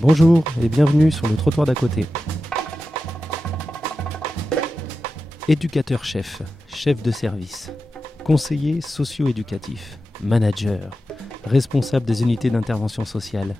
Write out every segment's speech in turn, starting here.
Bonjour et bienvenue sur le trottoir d'à côté. Éducateur-chef, chef de service, conseiller socio-éducatif, manager, responsable des unités d'intervention sociale.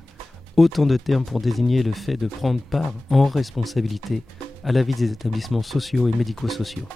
Autant de termes pour désigner le fait de prendre part en responsabilité à la vie des établissements sociaux et médico-sociaux.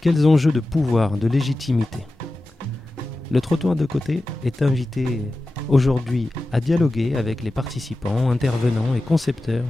Quels enjeux de pouvoir, de légitimité? Le trottoir de côté est invité aujourd'hui à dialoguer avec les participants, intervenants et concepteurs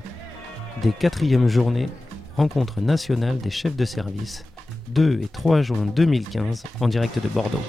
des quatrièmes journées Rencontre nationale des chefs de service 2 et 3 juin 2015 en direct de Bordeaux.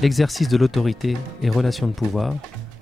L'exercice de l'autorité et relations de pouvoir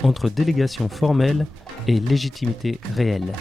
entre délégation formelle et légitimité réelle.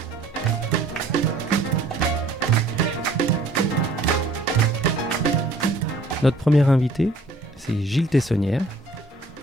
Notre premier invité, c'est Gilles Tessonnière,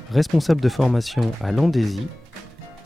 responsable de formation à Landésie,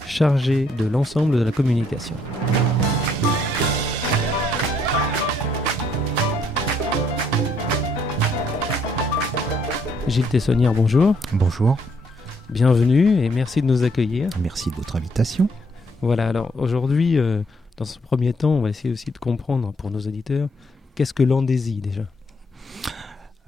chargé de l'ensemble de la communication. Gilles Tessonnière, bonjour. Bonjour. Bienvenue et merci de nous accueillir. Merci de votre invitation. Voilà, alors aujourd'hui, euh, dans ce premier temps, on va essayer aussi de comprendre pour nos auditeurs, qu'est-ce que l'Andésie déjà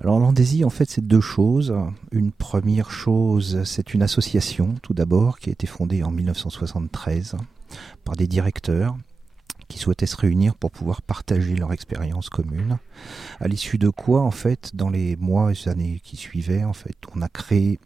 alors l'Andésie, en fait, c'est deux choses. Une première chose, c'est une association, tout d'abord, qui a été fondée en 1973 par des directeurs qui souhaitaient se réunir pour pouvoir partager leur expérience commune. À l'issue de quoi, en fait, dans les mois et années qui suivaient, en fait, on a créé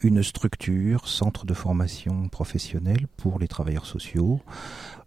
une structure, centre de formation professionnelle pour les travailleurs sociaux.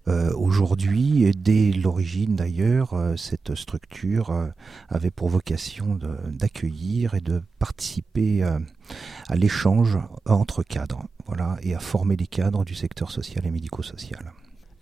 Euh, aujourd'hui, et dès l'origine d'ailleurs, euh, cette structure euh, avait pour vocation d'accueillir et de participer à l'échange entre cadres, voilà, et à former les cadres du secteur social et médico-social.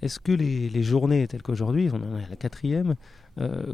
Est-ce que les, journées telles qu'aujourd'hui, on en est à la quatrième,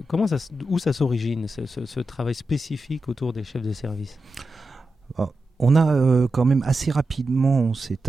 comment ça, où ça s'origine, ce, travail spécifique autour des chefs de service? Ah, on a euh, quand même assez rapidement, on s'est,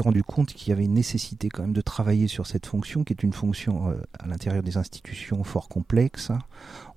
rendu compte qu'il y avait une nécessité quand même de travailler sur cette fonction, qui est une fonction euh, à l'intérieur des institutions fort complexe.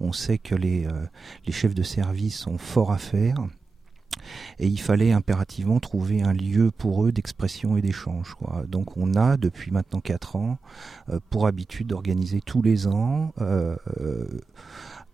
On sait que les, euh, les chefs de service ont fort à faire. Et il fallait impérativement trouver un lieu pour eux d'expression et d'échange. Donc on a depuis maintenant 4 ans pour habitude d'organiser tous les ans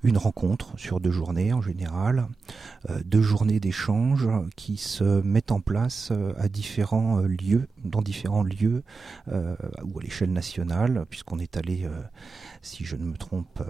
une rencontre sur deux journées en général, euh, deux journées d'échange qui se mettent en place euh, à différents euh, lieux, dans différents lieux ou à l'échelle nationale, puisqu'on est allé, si je ne me trompe,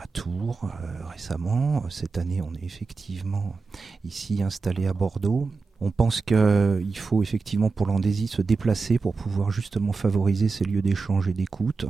à Tours récemment. Cette année, on est effectivement ici installé à Bordeaux. On pense qu'il faut effectivement pour l'Andésie se déplacer pour pouvoir justement favoriser ces lieux d'échange et d'écoute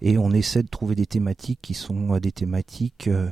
et on essaie de trouver des thématiques qui sont euh, des thématiques euh,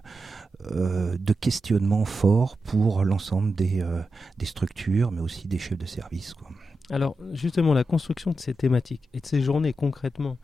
euh, de questionnement fort pour l'ensemble des, des, structures, mais aussi des chefs de service. Alors justement, la construction de ces thématiques et de ces journées concrètement,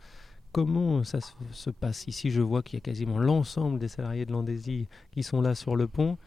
comment ça se, passe Ici, je vois qu'il y a quasiment l'ensemble des salariés de l'Andésie qui sont là sur le pont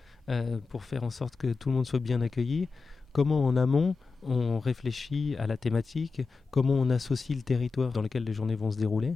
pour faire en sorte que tout le monde soit bien accueilli. Comment en amont on réfléchit à la thématique? Comment on associe le territoire dans lequel les journées vont se dérouler?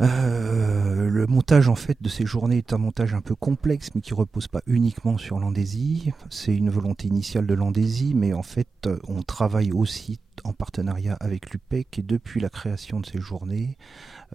Euh, le montage en fait de ces journées est un montage un peu complexe, mais qui repose pas uniquement sur l'Andésie. C'est une volonté initiale de l'Andésie, mais en fait, on travaille aussi en partenariat avec l'UPEC et depuis la création de ces journées,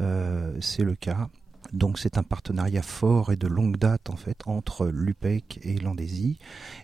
euh, c'est le cas. Donc c'est un partenariat fort et de longue date en fait entre l'UPEC et l'Andésie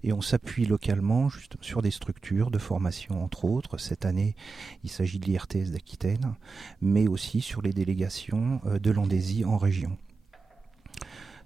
et on s'appuie localement juste sur des structures de formation entre autres. Cette année, il s'agit de l'IRTS d'Aquitaine, mais aussi sur les délégations euh, de l'Andésie en région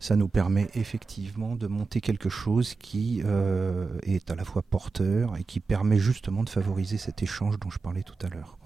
ça nous permet effectivement de monter quelque chose qui euh, est à la fois porteur et qui permet justement de favoriser cet échange dont je parlais tout à l'heure.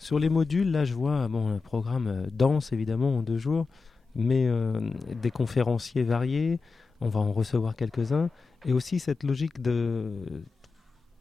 Sur les modules, là je vois bon, un programme euh, dense évidemment en deux jours, mais euh, des conférenciers variés, on va en recevoir quelques-uns, et aussi cette logique de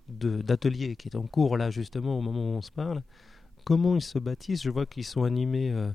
d'atelier qui est en cours là justement au moment où on se parle. Comment ils se bâtissent? Je vois qu'ils sont animés euh,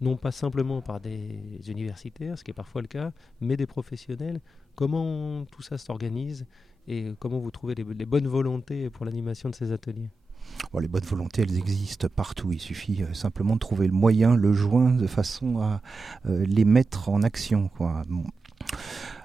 non pas simplement par des universitaires, ce qui est parfois le cas, mais des professionnels. Comment tout ça s'organise et comment vous trouvez les bonnes volontés pour l'animation de ces ateliers? Les bonnes volontés, elles existent partout. Il suffit euh, simplement de trouver le moyen, le joint, de façon à euh, les mettre en action.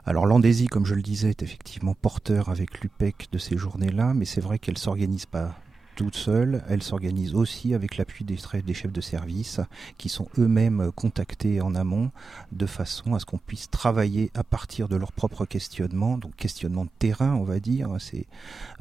Alors l'Andésie, comme je le disais, est effectivement porteur avec l'UPEC de ces journées-là, mais c'est vrai qu'elle ne s'organise pas toute seule, elle s'organise aussi avec l'appui des, des, chefs de service qui sont eux-mêmes contactés en amont de façon à ce qu'on puisse travailler à partir de leur propre questionnement, donc questionnement de terrain on va dire, c'est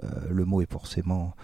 euh, le mot est forcément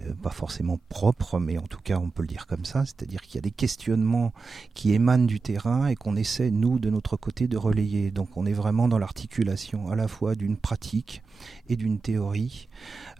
euh, pas forcément propre mais en tout cas on peut le dire comme ça, c'est-à-dire qu'il y a des questionnements qui émanent du terrain et qu'on essaie nous de notre côté de relayer. Donc on est vraiment dans l'articulation à la fois d'une pratique et d'une théorie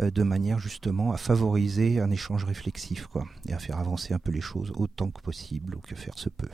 euh, de manière justement à favoriser un échange réflexif quoi, et à faire avancer un peu les choses autant que possible ou que faire se peut.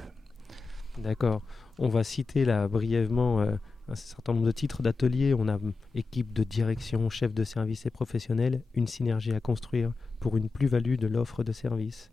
D'accord. On va citer là brièvement euh, un certain nombre de titres d'ateliers. On a équipe de direction, chef de service et professionnels, une synergie à construire pour une plus-value de l'offre de service.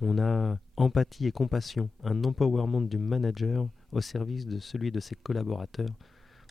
On a empathie et compassion, un empowerment du manager au service de celui de ses collaborateurs.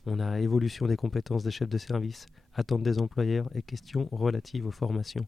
On a évolution des compétences des chefs de service, attentes des employeurs et questions relatives aux formations.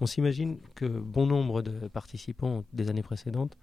On s'imagine que bon nombre de participants des années précédentes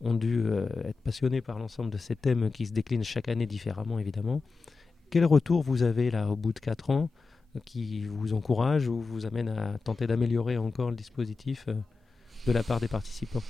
ont dû euh, être passionnés par l'ensemble de ces thèmes qui se déclinent chaque année différemment, évidemment. Quel retour vous avez là au bout de 4 ans qui vous encourage ou vous amène à tenter d'améliorer encore le dispositif euh, de la part des participants?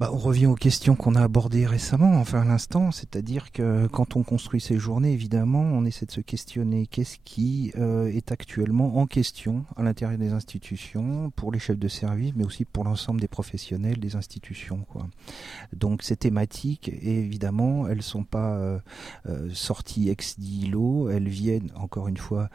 Bah, on revient aux questions qu'on a abordées récemment, enfin à l'instant, c'est-à-dire que quand on construit ces journées, évidemment, on essaie de se questionner qu'est-ce qui euh, est actuellement en question à l'intérieur des institutions, pour les chefs de service, mais aussi pour l'ensemble des professionnels des institutions. Donc ces thématiques, évidemment, elles sont pas euh, euh, sorties ex nihilo, elles viennent encore une fois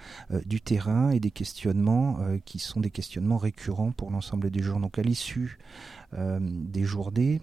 du terrain et des questionnements qui sont des questionnements récurrents pour l'ensemble des jours. Donc à l'issue des journées,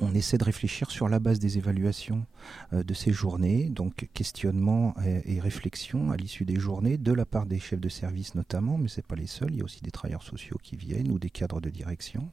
on essaie de réfléchir sur la base des évaluations euh, de ces journées, donc questionnement et, réflexion à l'issue des journées, de la part des chefs de service notamment, mais ce n'est pas les seuls, il y a aussi des travailleurs sociaux qui viennent ou des cadres de direction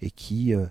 et qui euh,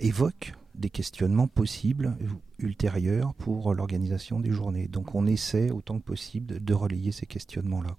évoquent des questionnements possibles ultérieurs pour l'organisation des journées. Donc on essaie autant que possible de, relayer ces questionnements-là.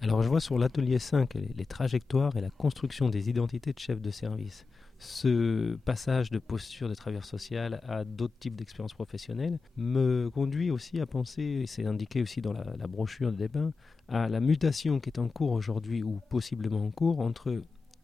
Alors je vois sur l'atelier 5 les, trajectoires et la construction des identités de chefs de service. Ce passage de posture de travailleur social à d'autres types d'expériences professionnelles me conduit aussi à penser, et c'est indiqué aussi dans la, brochure de débat, à la mutation qui est en cours aujourd'hui ou possiblement en cours entre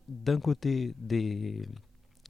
d'un côté des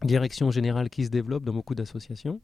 directions générales qui se développent dans beaucoup d'associations,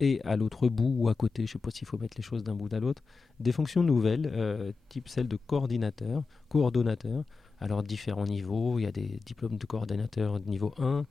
et à l'autre bout ou à côté, je ne sais pas s'il faut mettre les choses d'un bout à l'autre, des fonctions nouvelles, euh, type celle de coordinateur, coordonnateur. Alors différents niveaux, il y a des diplômes de coordinateur de niveau 1.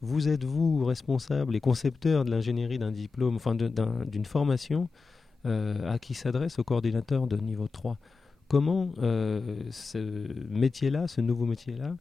Vous êtes vous responsable et concepteur de l'ingénierie d'un diplôme, enfin d'une formation euh, à qui s'adresse au coordinateur de niveau 3. Comment euh, ce métier-là, ce nouveau métier-là,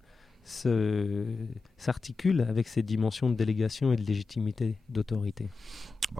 s'articule avec ces dimensions de délégation et de légitimité d'autorité?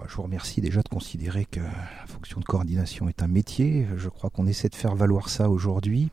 Je vous remercie déjà de considérer que la fonction de coordination est un métier. Je crois qu'on essaie de faire valoir ça aujourd'hui.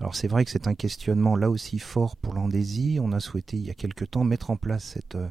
Alors c'est vrai que c'est un questionnement là aussi fort pour l'Andésie. On a souhaité il y a quelque temps mettre en place euh,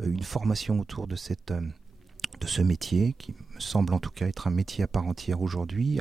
une formation autour euh, de ce métier, qui me semble en tout cas être un métier à part entière aujourd'hui.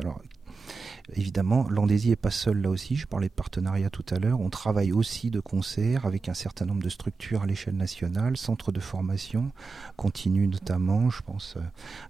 Évidemment, l'Andésie n'est pas seul là aussi. Je parlais de partenariat tout à l'heure. On travaille aussi de concert avec un certain nombre de structures à l'échelle nationale, centres de formation continue notamment. Je pense euh,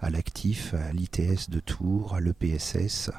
à l'Actif, à l'ITS de Tours, à l'EPSS.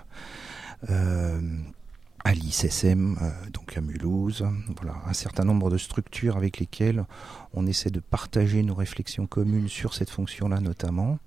À l'ISSM, euh, donc à Mulhouse, voilà, un certain nombre de structures avec lesquelles on essaie de partager nos réflexions communes sur cette fonction-là notamment.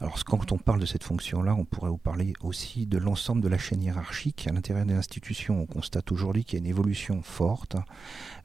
Alors quand on parle de cette fonction-là, on pourrait vous parler aussi de l'ensemble de la chaîne hiérarchique. À l'intérieur des institutions, on constate aujourd'hui qu'il y a une évolution forte,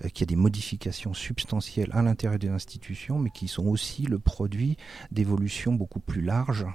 euh, qu'il y a des modifications substantielles à l'intérieur des institutions, mais qui sont aussi le produit d'évolutions beaucoup plus larges.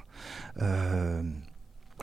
Euh,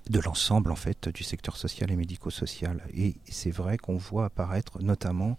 de l'ensemble en fait du secteur social et médico-social. Et c'est vrai qu'on voit apparaître notamment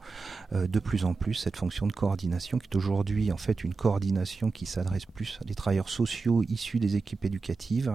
euh, de plus en plus cette fonction de coordination qui est aujourd'hui en fait une coordination qui s'adresse plus à des travailleurs sociaux issus des équipes éducatives,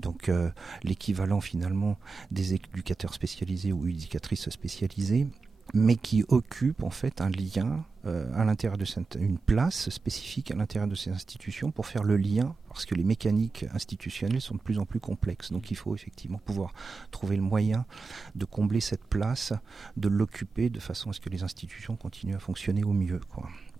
donc euh, l'équivalent finalement des éducateurs spécialisés ou éducatrices spécialisées mais qui occupe en fait un lien euh, à l'intérieur de cette, une place spécifique à l'intérieur de ces institutions pour faire le lien parce que les mécaniques institutionnelles sont de plus en plus complexes. Donc il faut effectivement pouvoir trouver le moyen de combler cette place, de l'occuper de façon à ce que les institutions continuent à fonctionner au mieux. Quoi.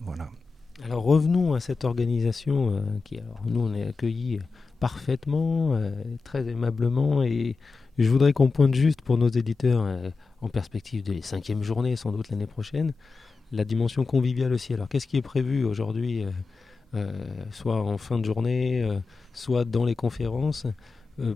Voilà. Alors revenons à cette organisation euh, qui, nous on est accueillis parfaitement, euh, très aimablement et je voudrais qu'on pointe juste pour nos éditeurs en perspective des cinquièmes journées, sans doute l'année prochaine, la dimension conviviale aussi. Alors qu'est-ce qui est prévu aujourd'hui, soit en fin de journée, soit dans les conférences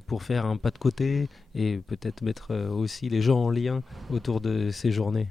pour faire un pas de côté et peut-être mettre aussi les gens en lien autour de ces journées?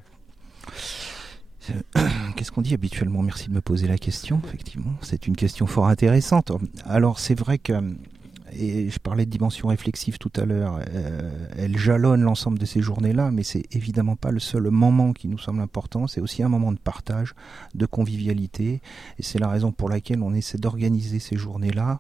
Qu'est-ce qu'on dit habituellement? Merci de me poser la question, effectivement. C'est une question fort intéressante. Alors c'est vrai que et je parlais de dimension réflexive tout à l'heure, euh, elle jalonne l'ensemble de ces journées-là, mais c'est évidemment pas le seul moment qui nous semble important, c'est aussi un moment de partage, de convivialité, et c'est la raison pour laquelle on essaie d'organiser ces journées-là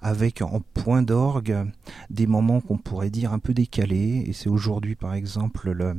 avec en point d'orgue des moments qu'on pourrait dire un peu décalés, et c'est aujourd'hui par exemple le,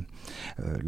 euh,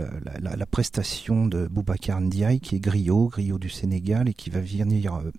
la, la, prestation de Boubacar Ndiaye qui est griot, griot du Sénégal, et qui va venir... Euh,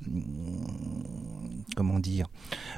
comment dire,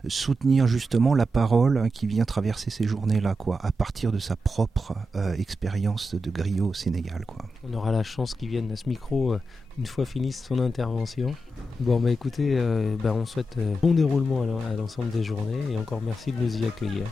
soutenir justement la parole hein, qui vient traverser ces journées-là, quoi, à partir de sa propre euh, expérience de griot au Sénégal, quoi. On aura la chance qu'il vienne à ce micro euh, une fois finisse son intervention. Bon, bah écoutez, euh, bah, on souhaite bon déroulement à l'ensemble des journées et encore merci de nous y accueillir.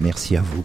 Merci à vous.